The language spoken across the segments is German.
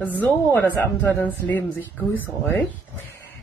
So, das Abenteuer deines Lebens. Ich grüße euch.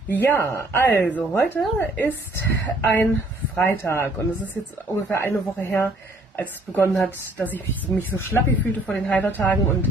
Ja, also heute ist ein Freitag und es ist jetzt ungefähr eine Woche her, als es begonnen hat, dass ich mich so schlappig fühlte vor den Heilertagen und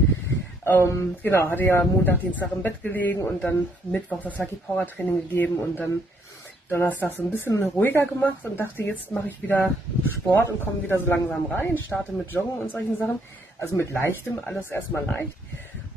ähm, genau, hatte ja Montag, Dienstag im Bett gelegen und dann Mittwoch das Lucky Power Training gegeben und dann Donnerstag so ein bisschen ruhiger gemacht und dachte, jetzt mache ich wieder Sport und komme wieder so langsam rein, starte mit Joggen und solchen Sachen. Also mit leichtem, alles erstmal leicht.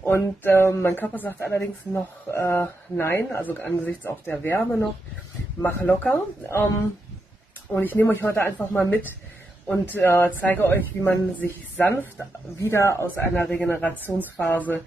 Und äh, mein Körper sagt allerdings noch äh, nein, also angesichts auch der Wärme noch, mach locker. Ähm, und ich nehme euch heute einfach mal mit und äh, zeige euch, wie man sich sanft wieder aus einer Regenerationsphase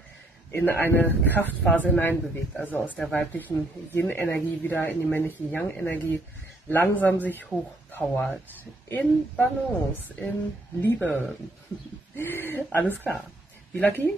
in eine Kraftphase hineinbewegt, also aus der weiblichen Yin-Energie wieder in die männliche Yang-Energie langsam sich hochpowert. In Balance, in Liebe. Alles klar. Wie lucky?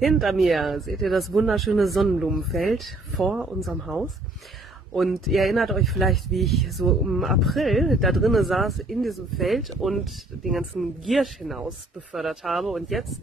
Hinter mir seht ihr das wunderschöne Sonnenblumenfeld vor unserem Haus. Und ihr erinnert euch vielleicht, wie ich so im April da drinnen saß in diesem Feld und den ganzen Giersch hinaus befördert habe. Und jetzt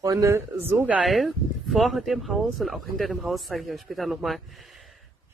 Freunde, so geil. Vor dem Haus und auch hinter dem Haus zeige ich euch später nochmal,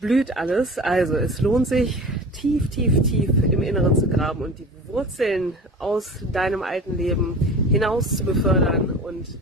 blüht alles. Also es lohnt sich, tief, tief, tief im Inneren zu graben und die Wurzeln aus deinem alten Leben hinaus zu befördern und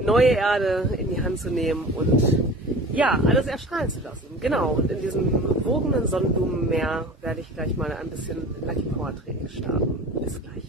neue Erde in die Hand zu nehmen und ja, alles erstrahlen zu lassen. Genau. Und in diesem wogenden Sonnenblumenmeer werde ich gleich mal ein bisschen Lucky Power Training starten. Bis gleich.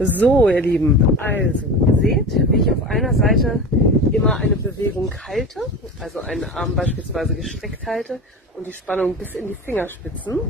So, ihr Lieben, also ihr seht, wie ich auf einer Seite immer eine Bewegung halte, also einen Arm beispielsweise gestreckt halte und die Spannung bis in die Fingerspitzen.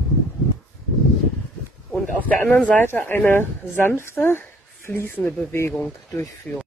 Und auf der anderen Seite eine sanfte, fließende Bewegung durchführe.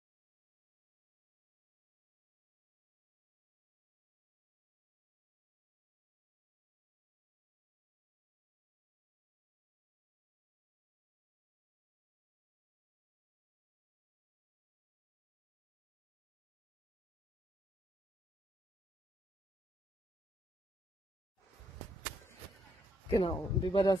Genau, und über das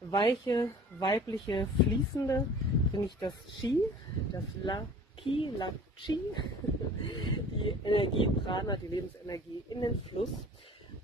weiche, weibliche, fließende bringe ich das Chi, das La, Ki, La, Chi, die Energie Prana, die Lebensenergie in den Fluss.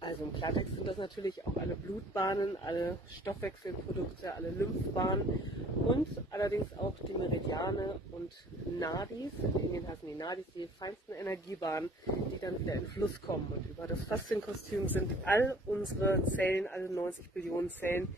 Also im Klartext sind das natürlich auch alle Blutbahnen, alle Stoffwechselprodukte, alle Lymphbahnen und allerdings auch die Meridiane und Nadis. In Indien heißen die Nadis die feinsten Energiebahnen, die dann wieder in Fluss kommen. Und über das Faszienkostüm sind all unsere Zellen, alle 90 Billionen Zellen,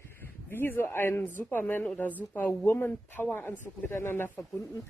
wie so ein Superman oder Superwoman Power Anzug miteinander verbunden.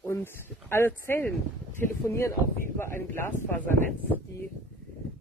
Und alle Zellen telefonieren auch wie über ein Glasfasernetz. Die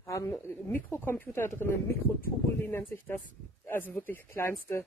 haben Mikrocomputer drin, Mikrotubuli nennt sich das, also wirklich kleinste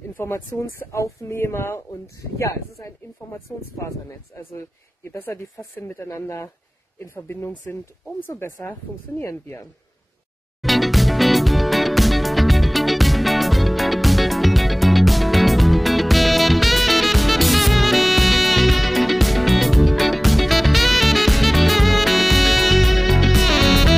Informationsaufnehmer. Und ja, es ist ein Informationsfasernetz. Also je besser die Faszien miteinander in Verbindung sind, umso besser funktionieren wir.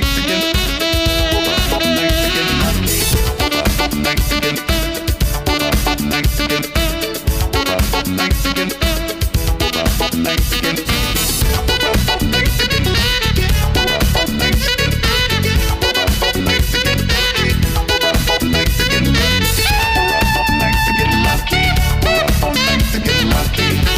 thanks again.